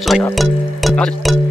就吃一，然后就。